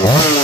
Oh,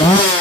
Mm-hmm.